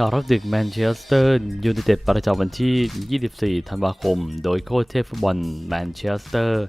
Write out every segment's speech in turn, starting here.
ข่าวรับดึกแมนเชสเตอร์ยูไนเต็ดประจำวันที่ 24 ธันวาคม โดยโค้ชเทพฟุตบอลแมนเชสเตอร์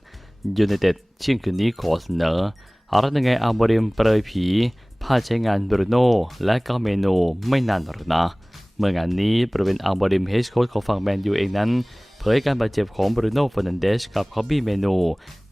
ยูไนเต็ดเที่ยงคืนนี้ขอเสนออารัตยังไงอาร์บริมเปรยผีพลาใช้งานบรูโน่และก็เมนูไม่นานหรอกนะ เมื่องานนี้บริเวณอัลบริมเฮดโค้ชของฝั่งแมนยูเองนั้น เผยการบาดเจ็บของบรูโน่ฟ e นันเดชกับคอบบี้เมนู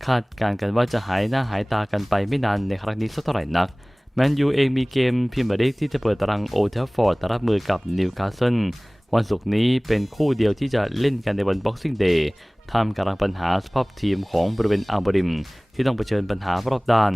คาดการณ์กันว่าจะหายหน้าหายตากันไปไม่นานในครั้งนี้สักเท่าไหร่นัก แมนยูเองมีเกมพรีเมียร์ลีกที่จะเปิดตารางโอเทฟฟอร์ดรับมือกับนิวคาสเซิลวันศุกร์นี้เป็นคู่เดียวที่จะเล่นกันในวัน Boxing Day ท่ามกลางปัญหาสภาพทีมของบริเวณอัลบริม ที่ต้องเผชิญปัญหารอบด้าน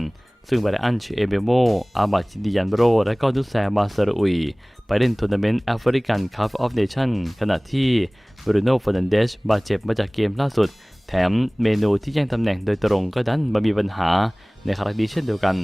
ซึ่งไบรอันเชเอเบโม อามาจินดิยันโบรและก็นุสแซมาเซรุย ไปเล่นทัวร์นาเมนต์แอฟริกันคัพออฟเนชั่นขณะที่บรูโน่ฟ e นันเดชบาดเจ็บมาจากเกมล่าสุด แถมเมนูที่แย่งตำแหน่งโดยตรงก็ดันมามีปัญหาในครั้งนี้เช่นเดียวกัน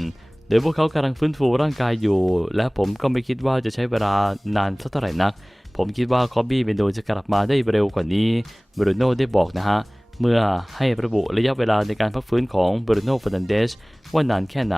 โดยพวกเขากำลังฟื้นฟูร่างกายอยู่ และผมก็ไม่คิดว่าจะใช้เวลานานสักเท่าไหร่นัก ผมคิดว่าคอบบี้เมนูจะกลับมาได้เร็วกว่านี้บรูโน่ได้บอกนะฮะ เมื่อให้ระบุระยะเวลาในการพักฟื้นของบรูโน่ฟ e นันเดชว่านานแค่ไหน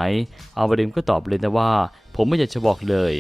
อัลวาริมก็ตอบเลยนะว่า ผมไม่อยากจะบอกเลย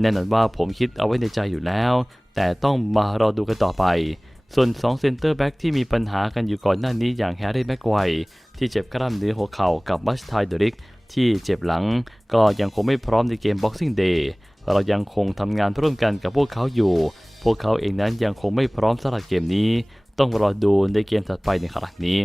แน่นอนว่าผมคิดเอาไว้ในใจอยู่แล้ว แต่ต้องมารอดูกันต่อไปส่วน2เซนเตอร์แบ็กที่มีปัญหากันอยู่ก่อนหน้านี้อย่างแฮร์รี่แม็กไกวร์ที่เจ็บกล้ามเนื้อหัวเข่ากับมัชไทเดริก ที่เจ็บหลังก็ยังคงไม่พร้อมในเกม Boxing Day เรายังคงทำงานร่วมกันกับพวกเขาอยู่ พวกเขาเองนั้นยังคงไม่พร้อมสำหรับเกมนี้ ต้องรอดูในเกมถัดไปในครั้งนี้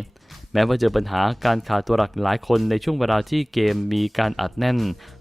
แม้ว่าเจอปัญหาการขาดตัวหลักหลายคนในช่วงเวลาที่เกมมีการอัดแน่น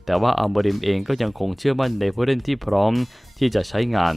แต่ว่าอัลบริมเองก็ยังคงเชื่อมั่นในผู้เล่นที่พร้อมที่จะใช้งาน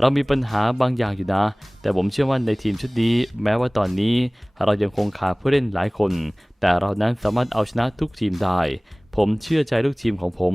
เรามีปัญหาบางอย่างอยู่นะ แต่ผมเชื่อว่าในทีมชุดนี้ แม้ว่าตอนนี้ เรายังคงขาดผู้เล่นหลายคน แต่เรานั้นสามารถเอาชนะทุกทีมได้ ผมเชื่อใจลูกทีมของผม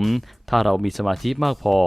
ถ้าเรามีสมาธิมากพอ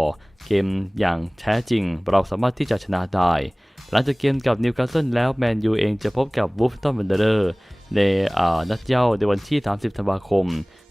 เกมอย่างแท้จริง เราสามารถที่จะชนะได้ หลังจากเกมกับนิวคาสเซิลแล้วแมนยูเองจะพบกับวูฟตันเวนเดอร์ในอ่านัดเย้าในวันที่ 30 ธันวาคม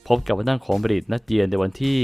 พบกับวันนั่งของบริตนัดเยือนในวันที่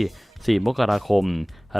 4 มกราคม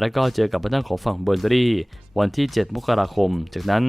แล้วก็เจอกับวันนั่งของฝั่งเบอร์รี่ วันที่ 7 มกราคม จากนั้น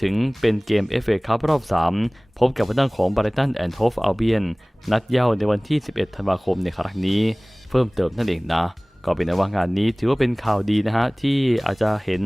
ถึงเป็นเกม FA คัพรอบ 3 พบกับวันนั่งของบริตันแอนด์โฮฟอัลเบียน นัดเย้าในวันที่ 11 ธันวาคมในครั้งนี้ เพิ่มเติมนั่นเองนะ ก็เป็นว่างานนี้ถือว่าเป็นข่าวดีนะฮะ ที่อาจจะเห็น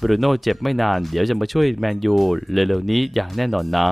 บรูโน่เจ็บไม่นาน เดี๋ยวจะมาช่วยแมนยูเร็วๆนี้อย่างแน่นอนนะ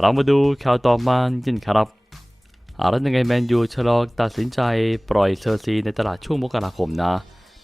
เรามาดูข่าวต่อมากันครับ อาแล้วยังไงแมนยูชะลอตัดสินใจปล่อยเซอร์ซีในตลาดช่วงมกราคมนะ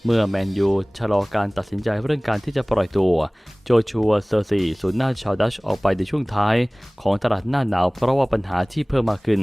เมื่อแมนยูชะลอการตัดสินใจเรื่องการที่จะปล่อยตัวโจชัวเซอร์ซีศูนย์หน้าชาวดัชออกไปในช่วงท้ายของตลาดหน้าหนาวเพราะว่าปัญหาที่เพิ่มมากขึ้น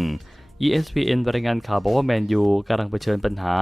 ESPN รายงานข่าวบอกว่าแมนยูกำลังเผชิญปัญหา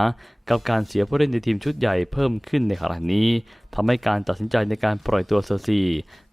กับการเสียผู้เล่นในทีมชุดใหญ่เพิ่มขึ้นในขณะนี้ทำให้การตัดสินใจในการปล่อยตัวเซอร์ซี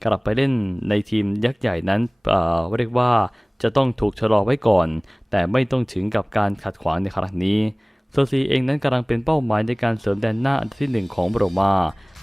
กลับไปเล่นในทีมยักษ์ใหญ่นั้นเอ่อเรียกว่า จะต้องถูกชะลอไว้ก่อน แต่ไม่ต้องถึงกับการขัดขวางในขณะนี้เซซีเองนั้นกำลังเป็นเป้าหมายในการเสริมแดนหน้าอันดับที่หนึ่งของโรมา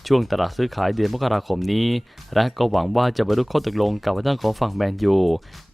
ช่วงตลาดซื้อขายเดือนมกราคมนี้ และก็หวังว่าจะบรรลุข้อตกลงกับทางของฝั่งแมนยู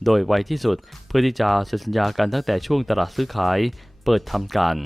โดยไวที่สุดเพื่อที่จะเซ็นสัญญากันตั้งแต่ช่วงตลาดซื้อขายเปิดทำการ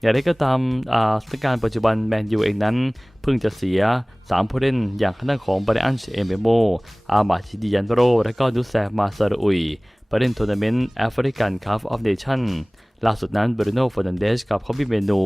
อย่างไรก็ตามาสถานการณ์ปัจจุบันแมนยูเองนั้น เพิ่งจะเสีย 3 ผู้เล่นอย่างข้างของบริอันเอเมโม อามาชิดิยันโร และก็นุสแซมาซาอุย ไปเล่นทัวร์นาเมนต์แอฟริกันคัพออฟเนชั่นล่าสุดนั้นบรูโน่ฟ e นันเดสกับคอมบิเมนู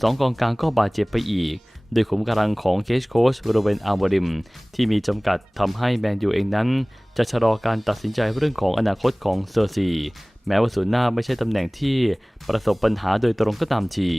สองกองกลางก็บาดเจ็บไปอีก โดยขุมกำลังของเคชโคชบริเวณอาร์บริม ที่มีจำกัดทำให้แมนยูเองนั้น จะชะลอการตัดสินใจเรื่องของอนาคตของเซอร์ซี แม้ว่าศูนย์หน้าไม่ใช่ตำแหน่งที่ประสบปัญหาโดยตรงก็ตามที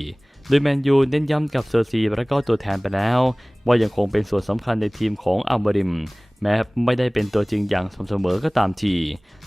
โดยแมนยูเน้นย้ำกับเซอร์ซีและก็ตัวแทนไปแล้ว ว่ายังคงเป็นส่วนสำคัญในทีมของอัลบริม แม้ไม่ได้เป็นตัวจริงอย่างสม่ำเสมอก็ตามที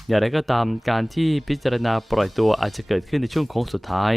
อย่างไรก็ตามการที่พิจารณาปล่อยตัวอาจจะเกิดขึ้นในช่วงโค้งสุดท้าย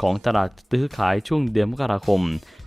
ของตลาดซื้อขายช่วงเดือนมกราคม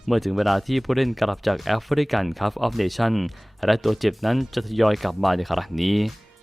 เมื่อถึงเวลาที่ผู้เล่นกลับจากแอฟริกันคัพออฟเนชั่นและตัวเจ็บนั้นจะทยอยกลับมาในครั้งนี้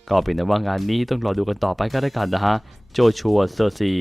ก็เป็นแต่ว่างานนี้ต้องรอดูกันต่อไปก็ได้กันนะฮะ โจชัวเซอร์ซี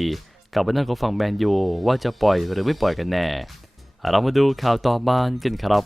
กับวันนั้นของฝั่งแมนยูว่าจะปล่อยหรือไม่ปล่อยกันแน่ เรามาดูข่าวต่อมากันครับ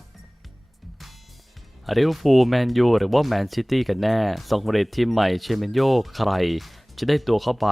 ลิเวอร์พูลแมนยูหรือว่าแมนซิตี้กันแน่สองบริษัททีมใหม่เชเมนโยใคร จะได้ตัวเข้าไป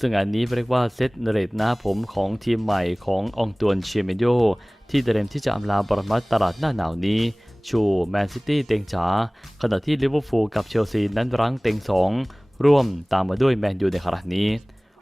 ซึ่งอันนี้เรียกว่าเซตเรตหน้าผมของทีมใหม่ขององตวนเชเมนโยที่เตรียมที่จะอำลาบรมัตตลาดหน้าหนาวนี้ ชูแมนซิตี้เต็งจ๋าขณะที่ลิเวอร์พูลกับเชลซีนั้นรั้งเต็งสองร่วมตามมาด้วยแมนยูในครั้งนี้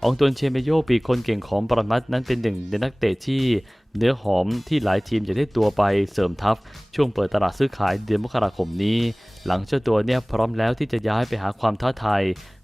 องตวนเชเมโยปีคนเก่งของปรมัตนั้นเป็นหนึ่งในนักเตะที่เนื้อหอมที่หลายทีมจะได้ตัวไปเสริมทัพ ช่วงเปิดตลาดซื้อขายเดือนมกราคมนี้ หลังเจ้าตัวเนี่ยพร้อมแล้วที่จะย้ายไปหาความท้าทาย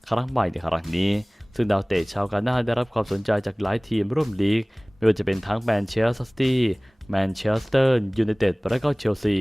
ครั้งใหม่ในครั้งนี้ ซึ่งดาวเตะชาวกาน่าได้รับความสนใจจากหลายทีมร่วมลีก ไม่ว่าจะเป็นทั้งแมนเชสเตอร์แมนเชสเตอร์ยูไนเต็ดและก็เชลซี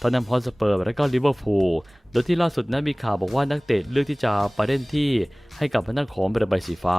ทอนนัมฮอสเปอร์และก็ลิเวอร์พูลโดยที่ล่าสุดนั้นมีข่าวบอกว่านักเตะเลือกที่จะไปเล่นที่ให้กับพนักของเบรใบสีฟ้า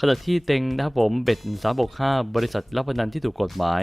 ขณะที่เต็งนะครับผมเบ็ด365บริษัทรับพนันที่ถูกกฎหมาย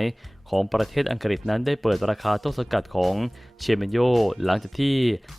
ของประเทศอังกฤษนั้นได้เปิดราคาต้นสกัดของเชเมนโยหลังจากที่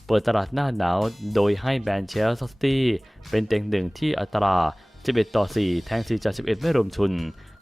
เปิดตลาดหน้าหนาว โดยให้แบรนด์เชลซีตี้เป็นเต็งหนึ่งที่อัตรา11ต่อ 4 แทง4จาก11 ไม่รวมทุน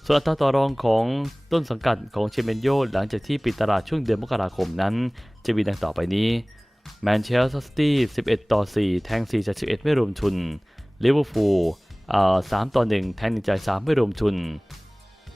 ส่วนอัตราต่อรองของต้นสังกัดของเชเมนโยหลังจากที่ปิดตลาดช่วงเดือนมกราคมนั้น จะมีดังต่อไปนี้แมนเชสเตอร์ซิตี้11 ต่อ 4 แทง4จาก11 ไม่รวมทุนลิเวอร์พูล อ่า3ต่อ1แทง1จ่าย3ไม่รวมทุน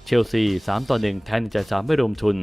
เชลซี3ต่อ1แทน1จ่าย3ไม่รวมทุน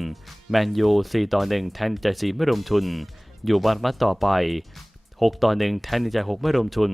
แมนยู4ต่อ1แทน1จ่าย4ไม่รวมทุน อยู่บาร์มัดต่อไป6ต่อ1แทน1จ่าย6ไม่รวมทุน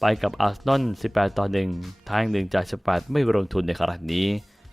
ไปกับอาร์เซนอล18ต่อ1แทง1จ่าย18ไม่รวมทุนในขณะนี้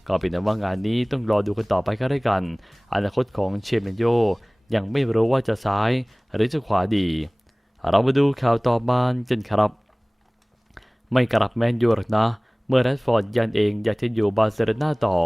ก็เป็นนว่างานนี้ต้องรอดูกันต่อไปก็ได้กัน อนาคตของเชเมนโยยังไม่รู้ว่าจะซ้ายหรือจะขวาดี เรามาดูข่าวต่อมากันครับ ไม่กลับแมนยูหรอกนะ เมื่อแรดฟอร์ดยันเองอยากจะอยู่บาร์เซโลนาต่อ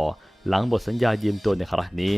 หลังหมดสัญญายืมตัวในครั้งนี้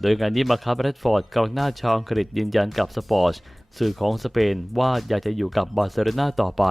โดยงานนี้มาครับแรดฟอร์ดกองหน้าชาวอังกฤษยืนยันกับสปอร์ตสื่อของสเปนว่าอยากจะอยู่กับบาร์เซโลนาต่อไป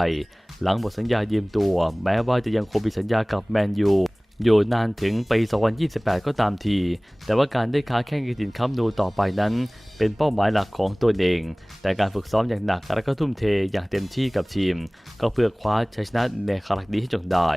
หลังหมดสัญญายืมตัว แม้ว่าจะยังคงมีสัญญากับแมนยู อยู่นานถึงปี 2028 ก็ตามที แต่ว่าการได้ค้าแข่งกินถิ่นคัมนูต่อไปนั้น เป็นเป้าหมายหลักของตัวเอง แต่การฝึกซ้อมอย่างหนักและก็ทุ่มเทอย่างเต็มที่กับทีม ก็เพื่อคว้าชัยชนะในครั้งนี้ให้จงได้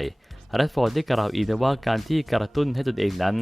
แรดฟอร์ดได้กล่าวอีกนะว่าการที่กระตุ้นให้ตนเองนั้น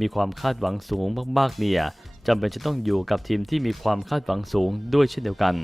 มีความคาดหวังสูงมากๆเนี่ยจำเป็นจะต้องอยู่กับทีมที่มีความคาดหวังสูงด้วยเช่นเดียวกัน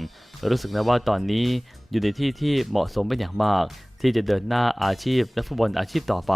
รู้สึกนะว่าตอนนี้อยู่ในที่ที่เหมาะสมเป็นอย่างมาก ที่จะเดินหน้าอาชีพและฟุตบอลอาชีพต่อไป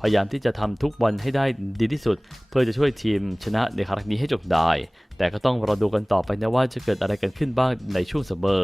พยายามที่จะทำทุกวันให้ได้ดีที่สุด เพื่อจะช่วยทีมชนะในครั้งนี้ให้จบได้ แต่ก็ต้องรอดูกันต่อไปนะว่าจะเกิดอะไรกันขึ้นบ้างในช่วงซัมอ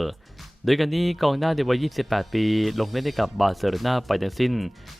โดยกันนี้กองหน้าในวัย 28 ปี ลงเล่นให้กับบาร์เซโลนาไปทั้งสิ้น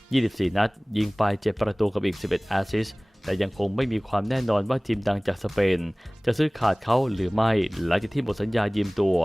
24 นัด ยิงไป 7 ประตูกับอีก 11 แอสซิสแต่ยังคงไม่มีความแน่นอนว่าทีมดังจากสเปน จะซื้อขาดเขาหรือไม่หลังจากที่หมดสัญญายืมตัว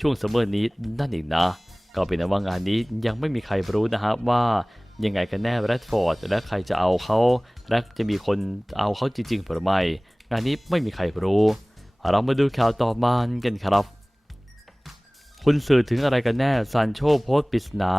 ช่วงซัมเมอร์นี้นั่นเองนะ ก็เป็นว่างานนี้ยังไม่มีใครรู้นะฮะว่า ยังไงกันแน่แรดฟอร์ดและใครจะเอาเขาและจะมีคนเอาเขาจริงๆหรือไม่งานนี้ไม่มีใครรู้ เรามาดูข่าวต่อมากันครับ คุณสื่อถึงอะไรกันแน่ซานโชโพสต์ปริศนา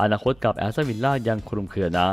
อนาคตกับแอสตันวิลล่ายังคลุมเครือนะ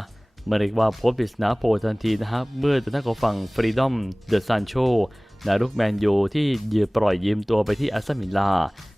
เมเรียกว่าโพสต์ปริศนาโผล่ทันทีนะครับเมื่อตัวนักของฝั่งฟรีดอมเดอะซานโชนารุกแมนยูที่ยืมปล่อยยืมตัวไปที่แอสตันวิลล่า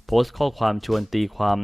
โพสต์ข้อความชวนตีความ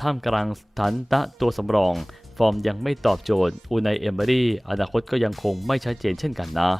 ท่ามกลางสถานตะตัวสำรอง ฟอร์มยังไม่ตอบโจทย์ อูไนเอมเบอรี่อนาคตก็ยังคงไม่ชัดเจนเช่นกันนะ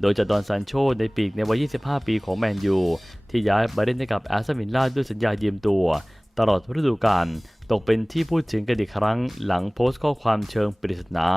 โดยจะดอนซานโชในปีกในวัย 25 ปีของแมนยู ที่ย้ายมาเล่นให้กับแอสตันวิลล่าด้วยสัญญายืมตัว ตลอดฤดูกาลตกเป็นที่พูดถึงกันอีกครั้ง หลังโพสต์ข้อความเชิงปริศนา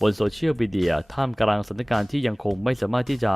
บนโซเชียลมีเดียท่ามกลางสถานการณ์ที่ยังคงไม่สามารถที่จะ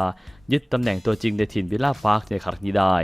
ยึดตำแหน่งตัวจริงในถิ่นวิลล่าพาร์คในครั้งนี้ได้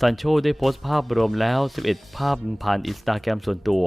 ซันโชได้โพสต์ภาพรวมแล้ว 11 ภาพผ่านอินสตาแกรมส่วนตัว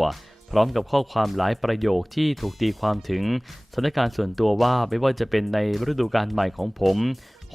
พร้อมกับข้อความหลายประโยคที่ถูกตีความถึงสถานการณ์ส่วนตัวว่าไม่ว่าจะเป็นในฤดูกาลใหม่ของผม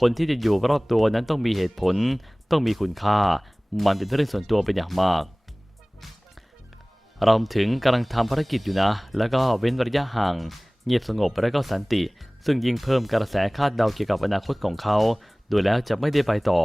คนที่จะอยู่รอบตัวนั้นต้องมีเหตุผล ต้องมีคุณค่า มันเป็นเรื่องส่วนตัวเป็นอย่างมากเราถึงกำลังทำภารกิจอยู่นะ แล้วก็เว้นระยะห่าง เงียบสงบและก็สันติ ซึ่งยิ่งเพิ่มกระแสคาดเดาเกี่ยวกับอนาคตของเขา ดูแล้วจะไม่ได้ไปต่อ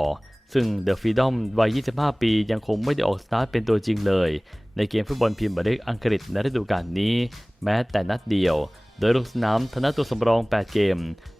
ซึ่งเดอะฟรีดอมวัย 25 ปียังคงไม่ได้ออกสตาร์ทเป็นตัวจริงเลย ในเกมฟุตบอลพรีเมียร์ลีกอังกฤษในฤดูกาลนี้ แม้แต่นัดเดียว โดยลงสนามชนะตัวสำรอง 8 เกม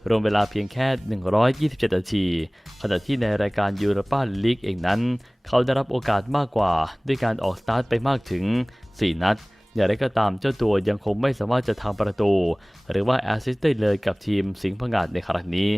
รวมเวลาเพียงแค่ 127 นาที ขณะที่ในรายการยูโรปาลีกเองนั้น เขาได้รับโอกาสมากกว่า ด้วยการออกสตาร์ทไปมากถึง 4 นัดอย่างไรก็ตามเจ้าตัวยังคงไม่สามารถจะทำประตู หรือว่าแอสซิสต์ได้เลยกับทีมสิงห์ผงาดในครั้งนี้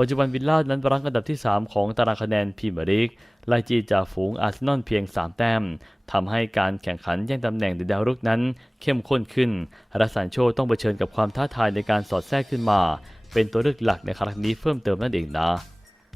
ปัจจุบันวิลล่านั้นรั้งอันดับที่ 3 ของตารางคะแนนพรีเมียร์ลีกไล่จีจากฝูงอาร์เซนอลเพียง 3 แต้มทำให้การแข่งขันแย่งตำแหน่งในดาวรุกนั้นเข้มข้นขึ้นรัสานโชต้องเผชิญกับความท้าทายในการสอดแทรกขึ้นมา เป็นตัวเลือกหลักในครั้งนี้เพิ่มเติมนั่นเองนะ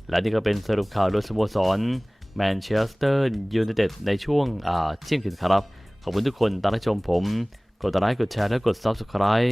และนี่ก็เป็นสรุปข่าวโดยสโมสรแมนเชสเตอร์ยูไนเต็ดในช่วงอ่าเที่ยงคืนครับ ขอบคุณทุกคนที่รับชมผม กดไลค์กดแชร์และกด Subscribe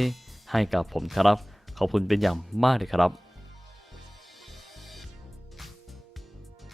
ให้กับผมครับ ขอบคุณเป็นอย่างมากเลยครับ